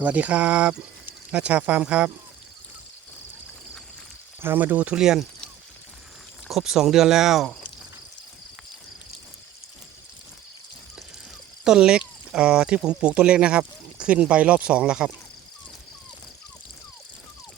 สวัสดีครับราชาฟาร์มครับ พามาดูทุเรียน ครบสองเดือนแล้ว ต้นเล็กที่ผมปลูกต้นเล็กนะครับ ขึ้นใบรอบสองแล้วครับ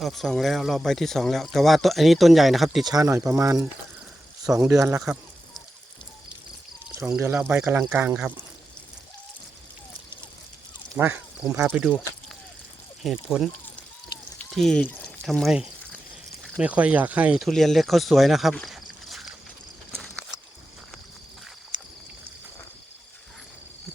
รอบสองแล้วรอบใบที่สองแล้ว แต่ว่าต้นอันนี้ต้นใหญ่นะครับ ติดช้าหน่อยประมาณสองเดือนแล้วครับสองเดือนแล้วใบกำลังกลางครับ มา ผมพาไปดู เหตุผลที่ทำไมไม่ค่อยอยากให้ทุเรียนเล็กเขาสวยนะครับ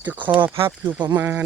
จะคอพับอยู่ประมาณ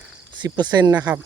10%นะครับ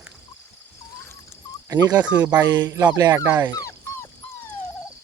อันนี้ก็คือใบรอบแรกได้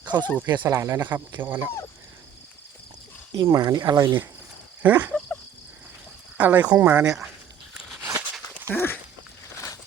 เข้าสู่เพศสลาดแล้วนะครับ เขียวอ่อนแล้ว อีหมานี่อะไรเนี่ยฮะอะไรของหมาเนี่ย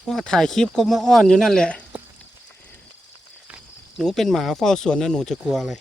ว่าถ่ายคลิปก็มาอ้อนอยู่นั่นแหละ หนูเป็นหมาเฝ้าสวนนะหนูจะกลัวอะไร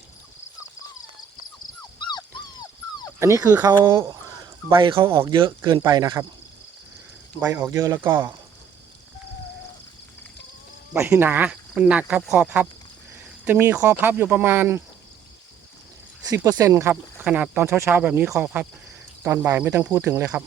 อันนี้คือเขาใบเขาออกเยอะเกินไปนะครับ ใบออกเยอะแล้วก็ ใบหนามันหนักครับคอพับ จะมีคอพับอยู่ประมาณสิบเปอร์เซ็นครับ ขนาดตอนเช้าๆแบบนี้คอพับ ตอนบ่ายไม่ต้องพูดถึงเลยครับ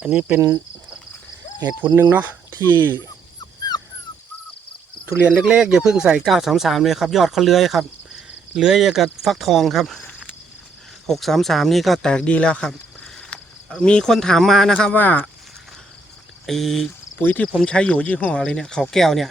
อันนี้เป็น เหตุผลหนึ่งเนาะที่ ทุเรียนเล็กๆอย่าเพิ่งใส่933เลยครับ ยอดเขาเลื้อยครับเลื้อยอย่างกับฟักทองครับ633นี่ก็แตกดีแล้วครับ มีคนถามมานะครับว่าไอ้ปุ๋ยที่ผมใช้อยู่ยี่ห้ออะไรเนี่ยเขาแก้วเนี่ย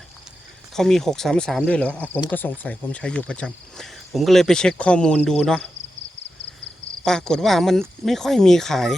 เขามี633ด้วยเหรออผมก็สงสัยผมใช้อยู่ประจำผมก็เลยไปเช็คข้อมูลดูเนาะปรากฏว่ามันไม่ค่อยมีขาย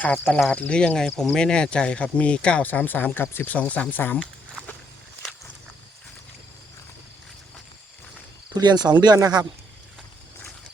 ขาดตลาดหรือยังไงผมไม่แน่ใจครับมี 933 กับ 1233 ทุเรียน 2 เดือนนะครับ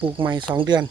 ปลูกใหม่ 2 เดือน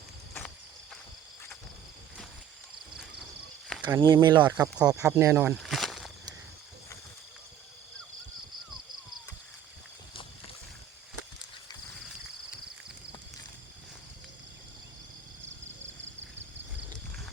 การนี้ไม่รอดครับคอพับแน่นอน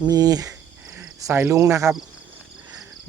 มี สายลุงนะครับ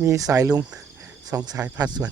มีสายลุงสองสายพัดส่วน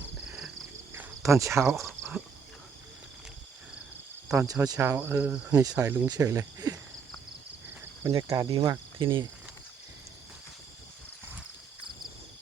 ตอนเช้า ตอนเช้าเช้าเออ มีสายลุงเฉยเลย บรรยากาศดีมากที่นี่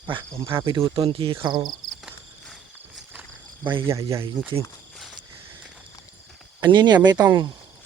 ไปผมพาไปดูต้นที่เขาใบใหญ่ ๆ จริง ๆ อันนี้เนี่ยไม่ต้อง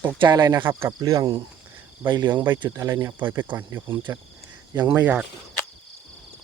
ตกใจอะไรนะครับกับเรื่องใบเหลืองใบจุดอะไรเนี่ยปล่อยไปก่อน เดี๋ยวผมจะยังไม่อยาก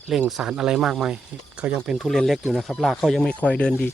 เร่งสารอะไรมากมายเขายังเป็นทุเรียนเล็กอยู่นะครับรากเขายังไม่ค่อยเดินดี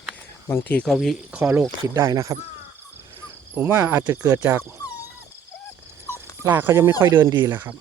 บางทีก็วิคราะห์โรคผิดได้นะครับ ผมว่าอาจจะเกิดจากรากเขายังไม่ค่อยเดินดีแหละครับ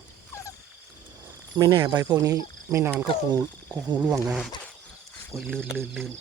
ไม่แน่ใบพวกนี้ไม่นานก็คงก็คงร่วงนะครับโอ้ยลื่นลื่นลื่น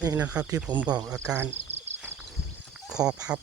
นี่นะครับที่ผมบอกอาการคอพับ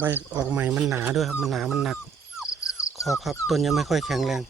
ใบออกใหม่มันหนาด้วยครับ มันหนามันหนักคอพับต้นยังไม่ค่อยแข็งแรง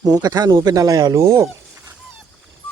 หมูกระทะหนูเป็นอะไรอะลูก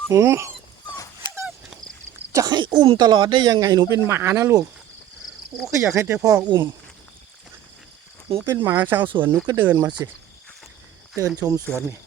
หืมจะให้อุ้มตลอดได้ยังไงหนูเป็นหมานะลูกโอ้ก็อยากให้แต่พ่ออุ้มหนูเป็นหมาชาวสวนหนูก็เดินมาสิ เดินชมสวนนี่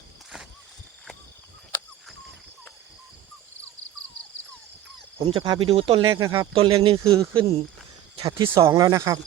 ผมจะพาไปดูต้นเล็กนะครับ ต้นเล็กนี่คือขึ้นฉัดที่สองแล้วนะครับ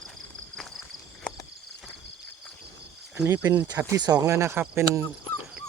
อันนี้เป็นฉัดที่สองแล้วนะครับ เป็น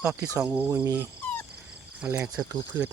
รอบที่สองโอ้ยมีมแมลงศัตรูพืช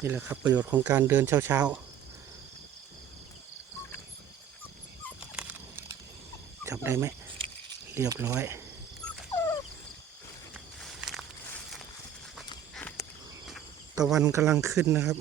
นี่แหละครับประโยชน์ของการเดินเช้าๆจับได้ไหมเรียบร้อยตะวันกำลังขึ้นนะครับ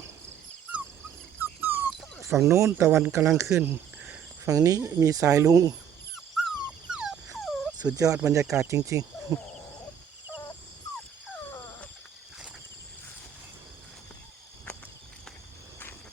ฝั่งโน้นตะวันกำลังขึ้น ฝั่งนี้มีสายลุง สุดยอดบรรยากาศจริง ๆ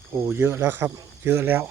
โอ้เยอะแล้วครับ เยอะแล้ว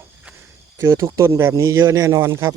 เจอทุกต้นแบบนี้เยอะแน่นอนครับ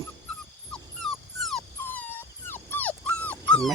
เห็นไหม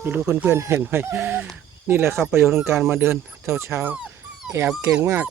ไม่รู้เพื่อนๆเห็นไหมนี่แหละครับประโยชน์ของการมาเดินเช้าๆแอบเก่งมาก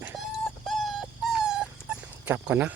จับก่อนนะ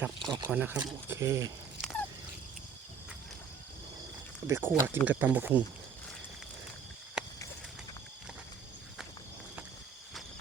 จับออกก่อนนะครับ โอเค ไปคั่วกินกับตำบักหุง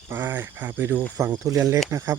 ไปพาไปดูฝั่งทุเรียนเล็กนะครับ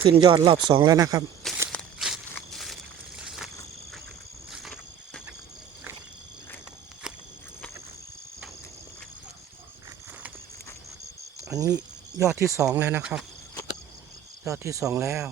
ขึ้นยอดรอบสองแล้วนะครับอันนี้ ยอดที่สองแล้วนะครับ ยอดที่สองแล้ว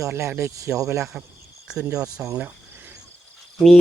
ยอดแรกได้เขียวไปแล้วครับ ขึ้นยอดสองแล้ว มี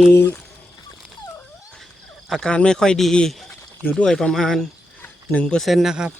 อาการไม่ค่อยดีอยู่ด้วยประมาณหนึ่งเปอร์เซ็นต์นะครับ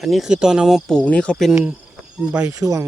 อันนี้คือตอนเอามาปลูกนี่เขาเป็นใบช่วง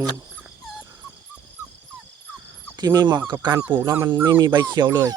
ที่ไม่เหมาะกับการปลูกเนาะมันไม่มีใบเขียวเลย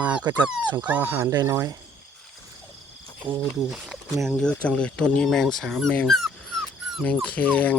มาก็จะสังเคราะห์อาหารได้น้อย โอ้ดูแมงเยอะจังเลยต้นนี้แมงสามแมง แมงแคง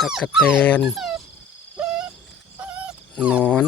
ตะกะแตนนอน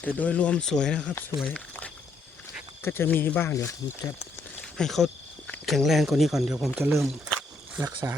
แต่โดยรวมสวยนะครับสวย ก็จะมีบ้างเดี๋ยวผมจะให้เขาแข็งแรงกว่านี้ก่อนเดี๋ยวผมจะเริ่มรักษา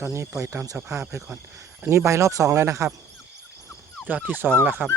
ตอนนี้ปล่อยตามสภาพไปก่อน อันนี้ใบรอบสองแล้วนะครับ ยอดที่สองแล้วครับ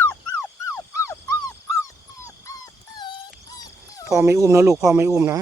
พ่อไม่อุ้มนะลูกพ่อไม่อุ้มนะ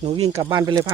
หนูวิ่งกลับบ้านไปเลยไป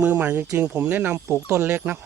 มือใหม่จริงๆ ผมแนะนำปลูกต้นเล็กนะ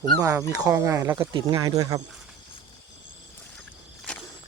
ผมว่าวิเคราะห์ง่ายแล้วก็ติดง่ายด้วยครับ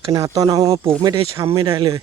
ขนาดตอนเอามาปลูกไม่ได้ช้ำไม่ได้เลย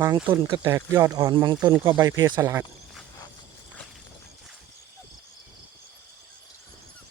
บางต้นก็แตกยอดอ่อนบางต้นก็ใบเพสลัด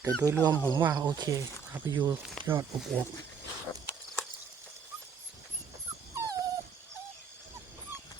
แต่โดยรวมผมว่าโอเคพาไปอยู่ยอดอบอวบ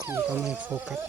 คงต้องม่โฟกัส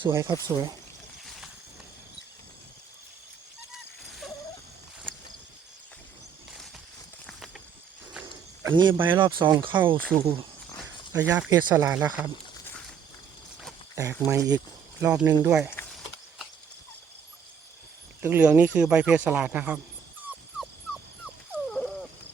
สวยครับสวย อันนี้ใบรอบสองเข้าสู่ระยะเพศสลาดแล้วครับ แตกใหม่อีกรอบหนึ่งด้วยเหลืองนี่คือใบเพศสลาดนะครับ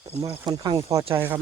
ผมว่าค่อนข้างพอใจครับ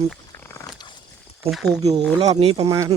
ผมปลูกอยู่รอบนี้ประมาณ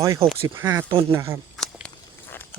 265 ต้นนะครับ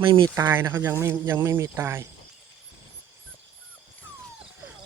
ไม่มีตายนะครับยังไม่ยังไม่มีตาย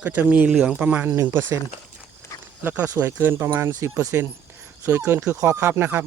ก็จะมีเหลืองประมาณ1% แล้วก็สวยเกินประมาณ 10%สวยเกินคือคอพับนะครับ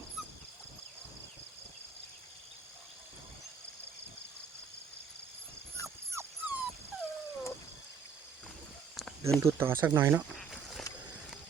เดินดูต่อสักหน่อยเนาะ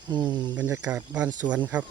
อืมบรรยากาศบ้านสวนครับ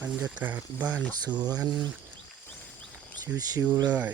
บรรยากาศบ้านสวน ชิวๆเลย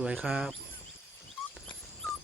สวยครับ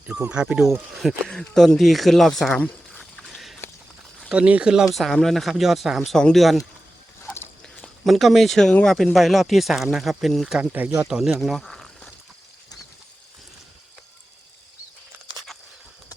เดี๋ยวผมพาไปดู ต้นที่ขึ้นรอบสามต้นนี้ขึ้นรอบสามแล้วนะครับ ยอดสามสองเดือน มันก็ไม่เชิงว่าเป็นใบรอบที่สามนะครับ เป็นการแตกยอดต่อเนื่องเนาะ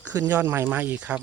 ขึ้นยอดใหม่มาอีกครับ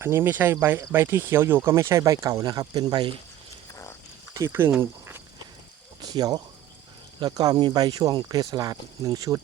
อันนี้ไม่ใช่ใบใบที่เขียวอยู่ก็ไม่ใช่ใบเก่านะครับ เป็นใบที่เพิ่งเขียว แล้วก็มีใบช่วงเพสลาดหนึ่งชุด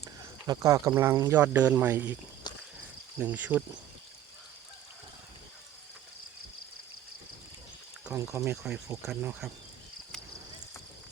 แล้วก็กำลังยอดเดินใหม่อีกหนึ่งชุดกล้องก็ไม่ค่อยโฟกัสเนาะครับ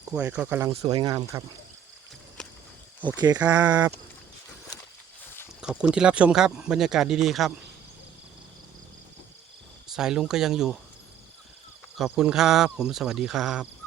กล้วยก็กำลังสวยงามครับ โอเคครับ ขอบคุณที่รับชมครับ บรรยากาศดีๆครับ สายลุงก็ยังอยู่ ขอบคุณครับ ผมสวัสดีครับ